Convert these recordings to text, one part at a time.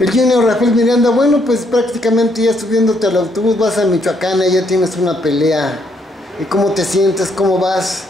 El Junior Rafael Miranda, bueno, pues prácticamente ya subiéndote al autobús vas a Michoacán y ya tienes una pelea. ¿Y cómo te sientes? ¿Cómo vas?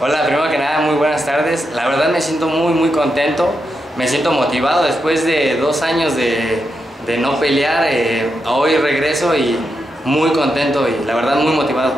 Hola, primero que nada, muy buenas tardes. La verdad me siento muy, muy contento. Me siento motivado después de dos años de, de no pelear. eh, hoy regreso y muy contento y la verdad muy motivado.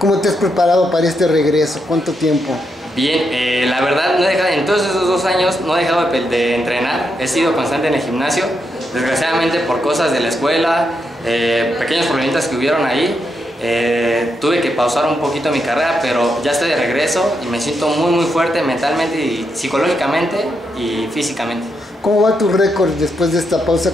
¿Cómo te has preparado para este regreso? ¿Cuánto tiempo? Bien, eh, la verdad no he dejado, en todos esos dos años no he dejado de, entrenar, he sido constante en el gimnasio, desgraciadamente por cosas de la escuela, eh, pequeños problemitas que hubieron ahí, eh, tuve que pausar un poquito mi carrera, pero ya estoy de regreso y me siento muy muy fuerte mentalmente y psicológicamente y físicamente. ¿Cómo va tu récord después de esta pausa?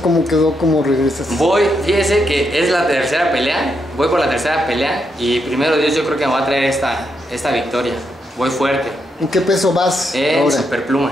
¿Cómo quedó? ¿Cómo regresas? Voy, fíjese que es la tercera pelea, voy por la tercera pelea y primero Dios yo creo que me va a traer esta, esta victoria. Voy fuerte, ¿En qué peso vas en ahora? superpluma.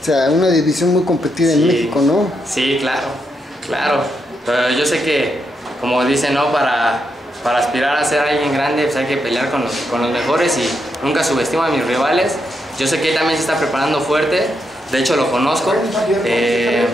O sea, una división muy competida en Sí. México, ¿no? Sí, claro, claro. Pero yo sé que, como dicen, ¿no? Para, para aspirar a ser alguien grande, pues hay que pelear con los, con los mejores y nunca subestimo a mis rivales. Yo sé que él también se está preparando fuerte, de hecho lo conozco, eh,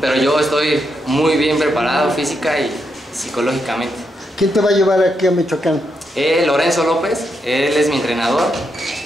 pero yo estoy muy bien preparado física y psicológicamente. ¿Quién te va a llevar aquí a Michoacán? Eh, Lorenzo López, él es mi entrenador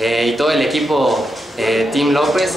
eh, y todo el equipo eh, Team López,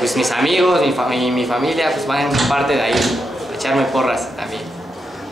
pues mis amigos, mi, mi- mi familia, pues van parte de ahí, a echarme porras también.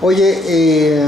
Oye, eh,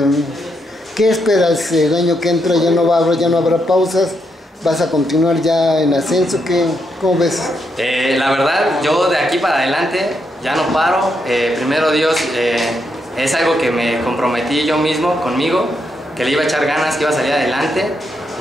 ¿qué esperas el año que entra? ¿Ya no, va, a haber- ya no habrá pausas? ¿Vas a continuar ya en ascenso? ¿Qué, ¿Cómo ves? La verdad, yo de aquí para adelante ya no paro. Primero Dios, es algo que me comprometí yo mismo conmigo, que le iba a echar ganas, que iba a salir adelante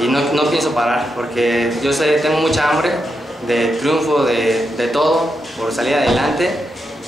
y no, no pienso parar, porque yo sé, tengo mucha hambre de triunfo, de, de todo, por salir adelante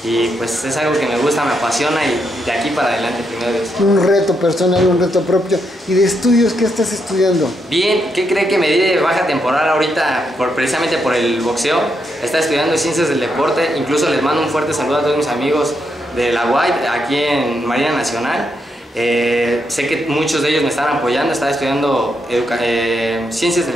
y pues es algo que me gusta, me apasiona y de aquí para adelante, primero Dios. Un reto personal, un reto propio. ¿Y de estudios qué estás estudiando? Bien, ¿qué cree que me di de baja temporal ahorita por, precisamente por el boxeo? Está estudiando ciencias del deporte, incluso les mando un fuerte saludo a todos mis amigos de la White aquí en Marina Nacional. Eh, sé que muchos de ellos me están apoyando, estaba estudiando eh, ciencias del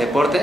deporte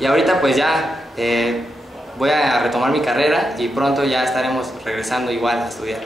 y ahorita pues ya eh, voy a retomar mi carrera y pronto ya estaremos regresando igual a estudiar.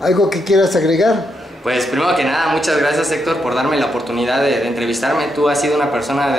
¿Algo que quieras agregar? Pues primero que nada, muchas gracias Héctor por darme la oportunidad de, de entrevistarme. Tú has sido una persona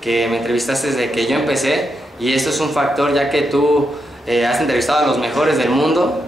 que me entrevistaste desde que yo empecé y esto es un factor ya que tú eh, has entrevistado a los mejores del mundo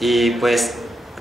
y pues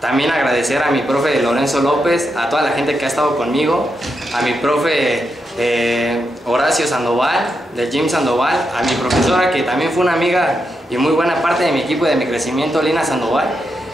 también agradecer a mi profe Lorenzo López, a toda la gente que ha estado conmigo, a mi profe eh, Horacio Sandoval, de Jim Sandoval, a mi profesora que también fue una amiga y muy buena parte de mi equipo y de mi crecimiento, Lina Sandoval,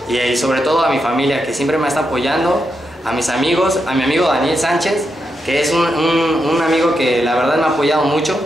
y, eh, sobre todo a mi familia que siempre me está apoyando, a mis amigos, a mi amigo Daniel Sánchez, que es un amigo que la verdad me ha apoyado mucho,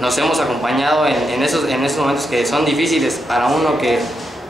nos hemos acompañado en, en esos, en esos momentos que son difíciles para uno que,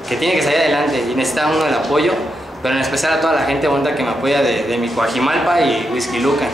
que tiene que salir adelante y necesita uno el apoyo, pero en especial a toda la gente bonita que me apoya de, de mi Coajimalpa y Whisky Lucan.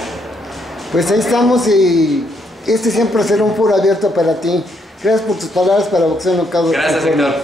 Pues ahí estamos y este siempre será un foro abierto para ti. Gracias por tus palabras para Boxeo Knockout. Gracias, Héctor. Luego,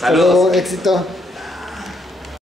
Saludos. éxito.